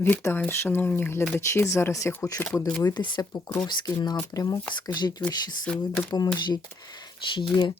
Вітаю, шановні глядачі. Зараз я хочу подивитися Покровський напрямок. Скажіть вищі сили, допоможіть, чи є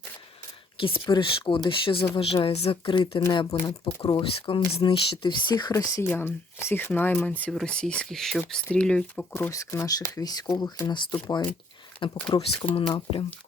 якісь перешкоди, що заважає закрити небо над Покровськом, знищити всіх росіян, всіх найманців російських, що обстрілюють Покровськ наших військових і наступають на Покровському напрямку.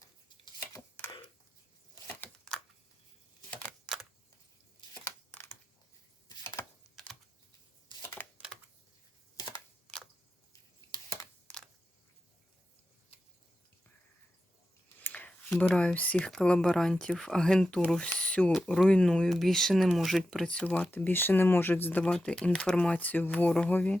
Вбираю всіх колаборантів, агентуру всю руйную, більше не можуть працювати, більше не можуть здавати інформацію ворогові.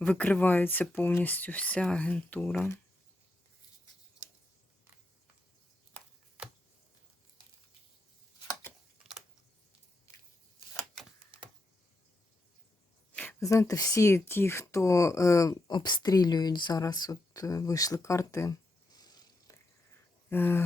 Викривається повністю вся агентура. Знаєте, всі ті, хто е, обстрілюють зараз, от е, вийшли карти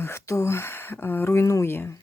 хто е, руйнує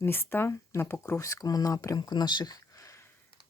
міста на Покровському напрямку наших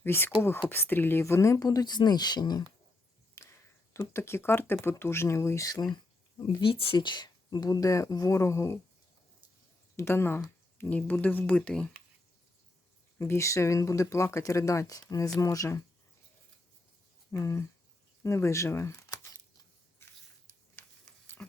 військових обстрілює, вони будуть знищені. Тут такі карти потужні вийшли. Відсіч буде ворогу дана і буде вбитий. Більше він буде плакати, ридати, не зможе, не виживе.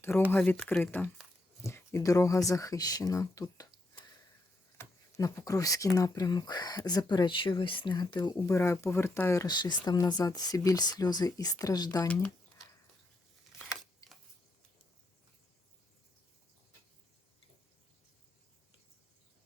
Дорога відкрита. І дорога захищена тут. На Покровський напрямок. Заперечую весь негатив, убираю, повертаю расистам назад всі біль, сльози і страждання.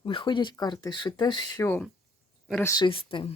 Виходять карти, що те, що расисти е,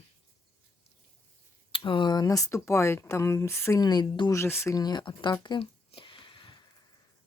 наступають, там сильні, дуже сильні атаки.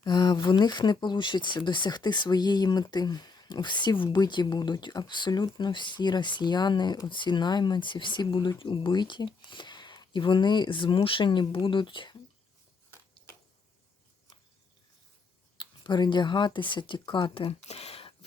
Е, В них не вийде досягти своєї мети. Всі вбиті будуть, абсолютно всі росіяни, оці найманці, всі будуть убиті, і вони змушені будуть передягатися, тікати.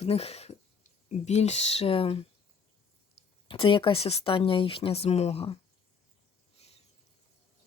В них більше це якась остання їхня змога.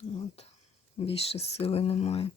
От. Більше сили немає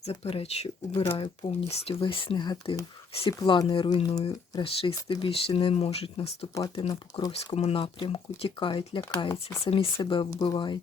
Заперечую, убираю повністю весь негатив. Всі плани руйную. Рашисти більше не можуть наступати на Покровському напрямку. Тікають, лякаються, самі себе вбивають.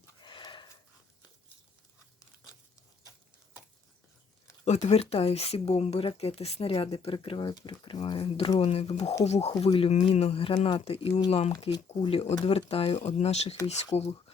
Отвертаю всі бомби, ракети, снаряди, перекриваю, перекриваю, дрони, вибухову хвилю, міну, гранати і уламки, і кулі одвертаю від наших військових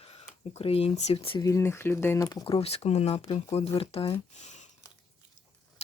українців, цивільних людей на Покровському напрямку одвертаю.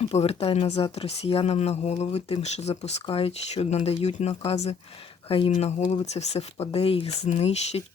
Повертаю назад росіянам на голови, тим, що запускають, що надають накази, хай їм на голови це все впаде, їх знищить,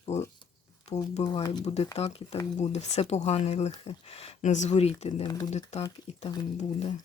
повбивають. Буде так і так буде. Все погане і лихе. На зворіти де буде так і так буде.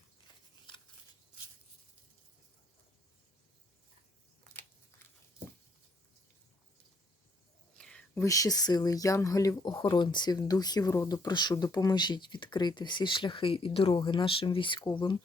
Вищі сили, янголів, охоронців, духів роду, прошу, допоможіть відкрити всі шляхи і дороги нашим військовим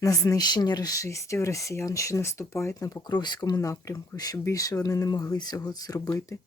на знищення расистів, росіян, що наступають на Покровському напрямку, щоб більше вони не могли цього зробити,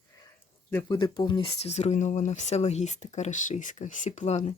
де буде повністю зруйнована вся логістика рашистська, всі плани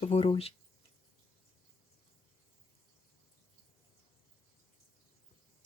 ворожі.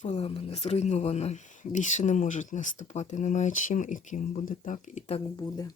Поламано, зруйновано. Більше не можуть наступати. Немає чим і ким. Буде так і так буде.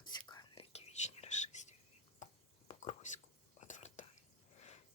Отсікаємо віки вічні расистів від Покровську. Отвертає.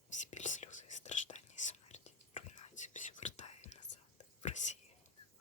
Всі біль сльози і страждання і смерті. Руйнацію всю вертає назад. В Росію.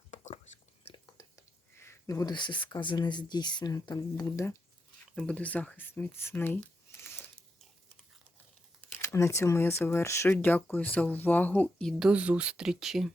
А Покровську не буде. Не буде все сказане, здійснено, так буде. Не буде захист міцний. На цьому я завершую. Дякую за увагу і до зустрічі!